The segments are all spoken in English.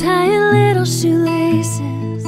tying little shoelaces,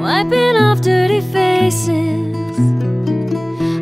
wiping off dirty faces.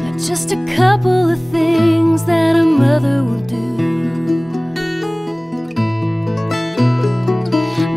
Are just a couple of things that a mother will do.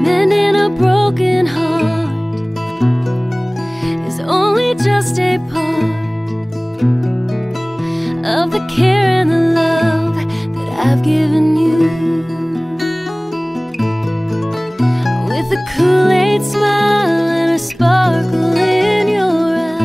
Mending a broken heart is only just a part of the care and the love that I've given. the Kool-Aid smile and a sparkle in your eye.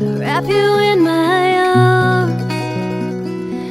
I wrap you in my arms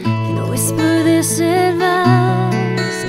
and whisper this advice: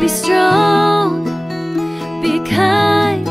Be strong, be kind,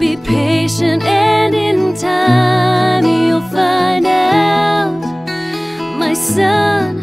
be patient, and in time you'll find out, my son,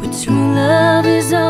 what true love is all.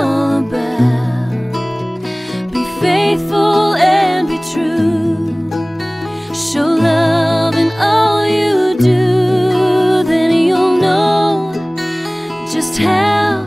just how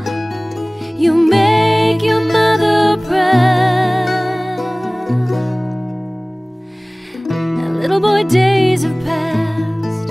you make your mother proud. Now, little boy, days have passed,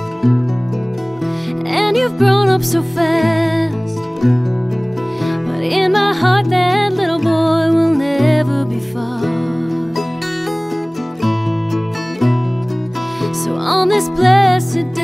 and you've grown up so fast. But in my heart, that little boy will never be far. So, on this blessed day,